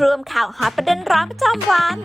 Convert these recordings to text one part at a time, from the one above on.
รวมข่าวฮอตประเด็นร้อนประจำวัน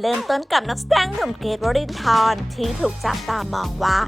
เริ่มต้นกับนักแสดงหนุ่มเกรทวรินทร์ที่ถูกจับตามองว่า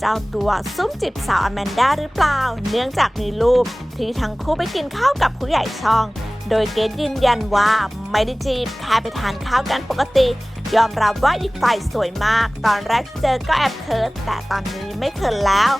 เจ้าตัวซุ่มจีบสาวอแมนด้าหรือเปล่า เนื่องจากมีรูปที่ทั้งคู่ไปกินข้าวกับผู้ใหญ่ช่อง โดยเกรทยืนยันว่าไม่ได้จีบแค่ไปทานข้าวกันปกติ ยอมรับว่าอีกฝ่ายสวยมาก ตอนแรกเจอก็แอบเขินแต่ตอนนี้ไม่เขินแล้ว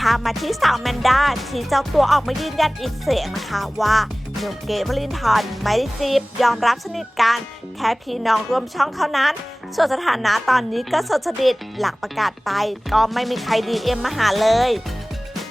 ข้ามาที่สาวแมนด้าที่เจ้าตัวออกมายืนยันอีกเสียงนะคะว่า หนุ่มเกรทวรินทร์ไม่ได้จีบ ยอมรับสนิทกัน แค่พี่น้องร่วมช่องเท่านั้น ส่วนสถานะตอนนี้ก็สดสนิทหลังประกาศไปก็ไม่มีใครดีเอ็มมาหาเลย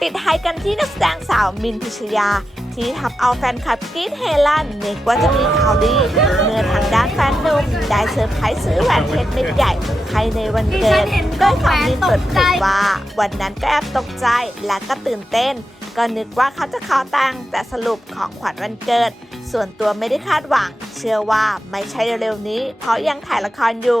ปิดท้ายกันที่นักแสดงสาวมินพิชยา ที่ทำเอาแฟนคลับกรีดเฮลันนึกว่าจะมีข่าวดี เมื่อทางด้านแฟนหนุ่มได้เซอร์ไพรส์ซื้อแหวนเพชรเม็ดใหญ่ให้ในวันเกิดโดยสาวมินเปิดเผยว่า วันนั้นก็แอบตกใจและก็ตื่นเต้น ก็นึกว่าเขาจะขอแต่งแต่สรุปของขวัญวันเกิด ส่วนตัวไม่ได้คาดหวัง เชื่อว่าไม่ใช่เร็วๆนี้ เพราะยังถ่ายละครอยู่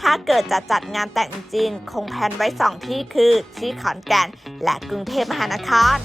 ถ้าเกิดจะจัดงานแต่งจริง คงแพลนไว้สองที่คือที่ขอนแก่นและกรุงเทพมหานคร